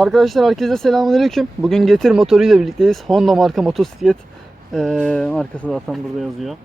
Arkadaşlar herkese selamünaleyküm. Bugün Getir motoruyla birlikteyiz. Honda marka motosiklet ee, markası zaten burada yazıyor.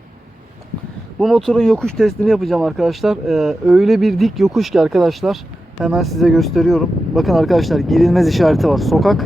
Bu motorun yokuş testini yapacağım arkadaşlar. Ee, öyle bir dik yokuş ki arkadaşlar. Hemen size gösteriyorum. Bakın arkadaşlar girilmez işareti var. Sokak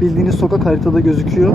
bildiğiniz sokak haritada gözüküyor.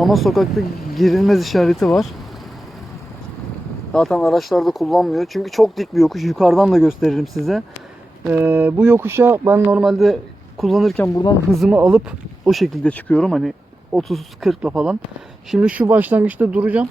Ama sokakta girilmez işareti var. Zaten araçlarda kullanmıyor. Çünkü çok dik bir yokuş. Yukarıdan da gösteririm size. Ee, bu yokuşa ben normalde kullanırken buradan hızımı alıp o şekilde çıkıyorum. Hani 30-40'la falan. Şimdi şu başlangıçta duracağım.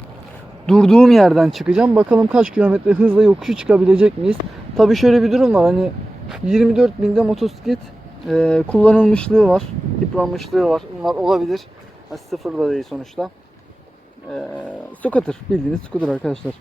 Durduğum yerden çıkacağım. Bakalım kaç kilometre hızla yokuşu çıkabilecek miyiz? Tabi şöyle bir durum var. Hani 24 binde motosiklet e, kullanılmışlığı var. Yıpranmışlığı var. Bunlar olabilir. Ha, sıfır da değil sonuçta. E, scooter. Bildiğiniz scooter arkadaşlar.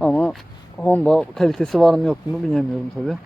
Ama Honda kalitesi var mı yok mu bilemiyorum tabi.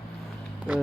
Ee,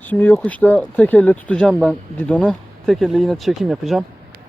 şimdi yokuşta tek elle tutacağım ben gidonu. Tek elle yine çekim yapacağım.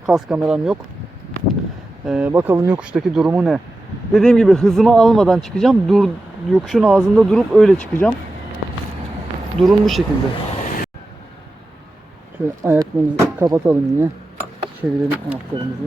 Kas kameram yok. Ee, bakalım yokuştaki durumu ne. Dediğim gibi hızımı almadan çıkacağım. Dur, yokuşun ağzında durup öyle çıkacağım. Durum bu şekilde. Şöyle ayaklarımızı kapatalım yine. Çevirelim anahtarımızı.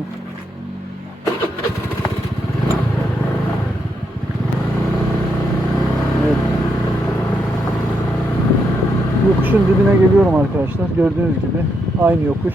Yokuşun dibine geliyorum arkadaşlar. Gördüğünüz gibi aynı yokuş.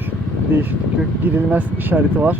Değişiklik yok. Gidilmez işareti var.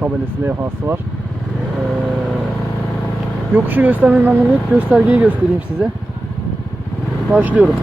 Tabelası, levhası var. Ee, yokuşu göstermenin anlamı. Göstergeyi göstereyim size. Başlıyorum.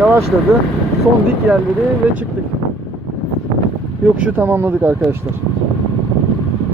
Yavaşladı. Son dik yerleri ve çıktık. Yokuşu tamamladık arkadaşlar.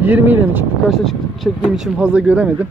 20 ile mi çıktık? Kaçta çıktık? Çektiğim için fazla göremedim.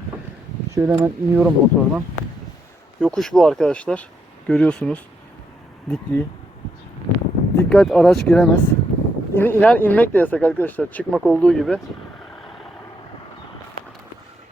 Şöyle hemen iniyorum motordan. Yokuş bu arkadaşlar. Görüyorsunuz. Dikliği. Dikkat araç giremez. İn, iner inmek de yasak arkadaşlar. Çıkmak olduğu gibi.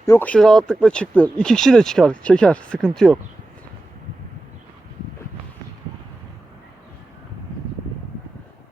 Yokuşu rahatlıkla çıktı. İki kişi de çıkar. Çeker. Sıkıntı yok.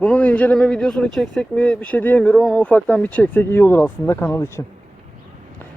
Bunun inceleme videosunu çeksek mi bir şey diyemiyorum ama ufaktan bir çeksek iyi olur aslında kanal için.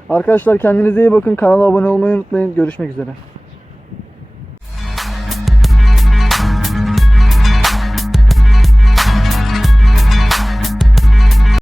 Arkadaşlar kendinize iyi bakın. Kanala abone olmayı unutmayın. Görüşmek üzere.